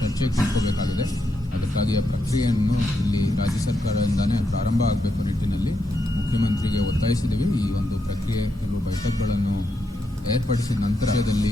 ಚರ್ಚೆಗೆ ತಿಳ್ಕೋಬೇಕಾಗಿದೆ ಅದಕ್ಕಾಗಿ ಆ ಪ್ರಕ್ರಿಯೆಯನ್ನು ಇಲ್ಲಿ ರಾಜ್ಯ ಸರ್ಕಾರದಿಂದಾನೇ ಪ್ರಾರಂಭ ಆಗಬೇಕು ನಿಟ್ಟಿನಲ್ಲಿ. ಮುಖ್ಯಮಂತ್ರಿಗೆ ಒತ್ತಾಯಿಸಿದ್ದೀವಿ. ಈ ಒಂದು ಪ್ರಕ್ರಿಯೆ, ಕೆಲವು ಬೈಠಕ್ಗಳನ್ನು ಏರ್ಪಡಿಸಿದ ನಂತರದಲ್ಲಿ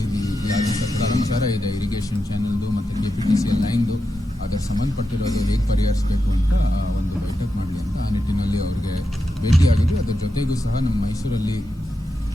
ರಾಜ್ಯ ಸರ್ಕಾರ ವಿಚಾರ ಇದೆ. ಇರಿಗೇಷನ್ ಚಾನೆಲ್ದು ಮತ್ತು K P T C L ಲೈನ್ದು ಅದಕ್ಕೆ ಸಂಬಂಧಪಟ್ಟಿರೋದು ಹೇಗೆ ಪರಿಹರಿಸಬೇಕು ಅಂತ ಒಂದು ಬೈಠಕ್ ಮಾಡಲಿ ಅಂತ ಆ ನಿಟ್ಟಿನಲ್ಲಿ ಅವರಿಗೆ ಭೇಟಿಯಾಗಿದ್ದು ಅದರ ಜೊತೆಗೂ ಸಹ ನಮ್ಮ ಮೈಸೂರಲ್ಲಿ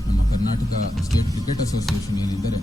ನಮ್ಮ ಕರ್ನಾಟಕ ಸ್ಟೇಟ್ ಕ್ರಿಕೆಟ್ ಅಸೋಸಿಯೇಷನ್ ಏನಿದ್ದಾರೆ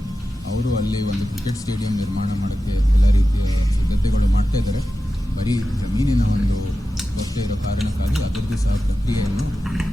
ಅವರು ಅಲ್ಲಿ ಒಂದು ಕ್ರಿಕೆಟ್ ಸ್ಟೇಡಿಯಂ ನಿರ್ಮಾಣ ಮಾಡೋಕ್ಕೆ ಎಲ್ಲ ರೀತಿಯ ಸಿದ್ಧತೆಗಳು ಮಾಡ್ತಾ ಇದ್ದಾರೆ. ಬರೀ ಜಮೀನಿನ ಒಂದು ಕೊರತೆ ಇರೋ ಕಾರಣಕ್ಕಾಗಿ ಅದರದ್ದು ಸಹ ಪ್ರಕ್ರಿಯೆಯನ್ನು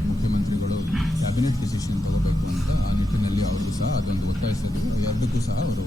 ಮುಖ್ಯಮಂತ್ರಿಗಳು ಕ್ಯಾಬಿನೆಟ್ ಡಿಸಿಷನ್ ತಗೋಬೇಕು ಅಂತ ಆ ನಿಟ್ಟಿನಲ್ಲಿ ಅವರು ಸಹ ಅದೊಂದು ಒತ್ತಾಯಿಸಿದ್ರು ಎರಡಕ್ಕೂ ಸಹ ಅವರು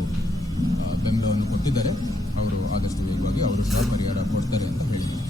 ಬೆಂಬಲವನ್ನು ಕೊಟ್ಟಿದ್ದಾರೆ. ಅವರು ಆದಷ್ಟು ವೇಗವಾಗಿ ಅವರು ಸಹ ಪರಿಹಾರ ಕೊಡ್ತಾರೆ ಅಂತ ಹೇಳಿದ್ದಾರೆ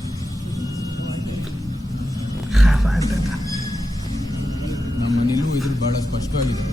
ನಮ್ಮ ನಿಲುವು ಇದ್ರ ಬಹಳ ಸ್ಪಷ್ಟವಾಗಿದೆ.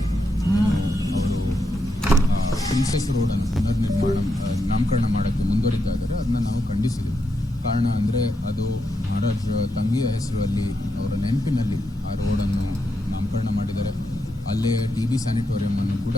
ಅವರು ಪ್ರಿನ್ಸೆಸ್ ರೋಡ್ ಅನ್ನು ಪುನರ್ನಿರ್ಮಾಣ ನಿರ್ಮಾಣ ನಾಮಕರಣ ಮಾಡೋಕ್ಕೆ ಮುಂದುವರಿತಾ ಇದ್ದಾರೆ. ಅದನ್ನ ನಾವು ಖಂಡಿಸಿದ್ವಿ. ಕಾರಣ ಅಂದರೆ ಅದು ಮಹಾರಾಜ್ ತಂಗಿಯ ಹೆಸರಲ್ಲಿ ಅವರ ನೆನಪಿನಲ್ಲಿ ಆ ರೋಡನ್ನು ನಾಮಕರಣ ಮಾಡಿದ್ದಾರೆ. ಅಲ್ಲೇ ಟಿ ಬಿ ಸ್ಯಾನಿಟೋರಿಯಂ ಅನ್ನು ಕೂಡ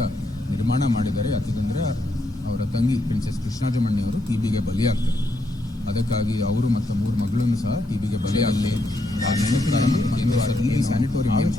ನಿರ್ಮಾಣ ಮಾಡಿದ್ದಾರೆ. ಯಾಕಂದರೆ ಅವರ ತಂಗಿ ಪ್ರಿನ್ಸೆಸ್ ಕೃಷ್ಣಾಜಮಣ್ಣಿ ಅವರು ಟಿ ಬಿಗೆ ಬಲಿಯಾಗ್ತಾರೆ. ಅದಕ್ಕಾಗಿ ಅವರು ಮತ್ತು ಮೂರು ಮಗಳನ್ನು ಸಹ ಟಿ ಬಿಗೆ ಬಲಿಯಾಗಲಿ ಆ ನೆನಪಿನಲ್ಲಿ ಸ್ಯಾನಿಟೋರಿಯಂ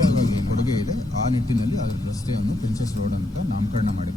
ಕೊಡುಗೆ ಇದೆ. ಆ ನಿಟ್ಟಿನಲ್ಲಿ ಅದರ ರಸ್ತೆಯನ್ನು ಪ್ರಿನ್ಸೆಸ್ ರೋಡ್ ಅಂತ ನಾಮಕರಣ ಮಾಡಿದ್ದಾರೆ.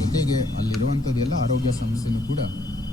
ಜೊತೆಗೆ ಅಲ್ಲಿರುವಂಥದ್ದೆಲ್ಲ ಆರೋಗ್ಯ ಸಂಸ್ಥೆನೂ ಕೂಡ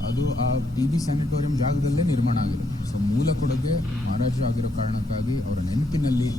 ಅದು ಆ ಟಿ ಬಿ ಸ್ಯಾನಿಟೋರಿಯಂ ಜಾಗದಲ್ಲೇ ನಿರ್ಮಾಣ ಆಗಿದೆ. ಸೊ ಮೂಲ ಕೊಡುಗೆ ಮಹಾರಾಜ ಆಗಿರೋ ಕಾರಣಕ್ಕಾಗಿ ಅವರ ನೆನಪಿನಲ್ಲಿ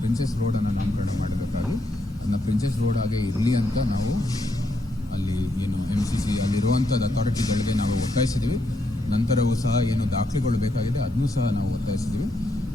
ಪ್ರಿನ್ಸೆಸ್ ರೋಡನ್ನು ನಾಮಕರಣ ಮಾಡಬೇಕಾಗಿ ಅದನ್ನ ಪ್ರಿನ್ಸೆಸ್ ರೋಡ್ ಆಗೇ ಇರಲಿ ಅಂತ ನಾವು ಅಲ್ಲಿ ಏನು ಎಂ ಸಿ ಸಿ ಅಲ್ಲಿರುವಂಥದ್ದು ಅಥಾರಿಟಿಗಳಿಗೆ ನಾವು ಒತ್ತಾಯಿಸಿದ್ದೀವಿ ನಂತರವೂ ಸಹ ಏನು ದಾಖಲೆಗಳು ಬೇಕಾಗಿದೆ ಅದನ್ನೂ ಸಹ ನಾವು ಒತ್ತಾಯಿಸಿದ್ದೀವಿ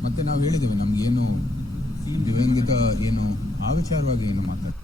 ಮತ್ತು ನಾವು ಹೇಳಿದ್ದೇವೆ ನಮಗೇನು ದಿವ್ಯಾಂಗಿತ ಏನು ಆ ವಿಚಾರವಾಗಿ ಏನು ಮಾತಾಡ್ತೀವಿ.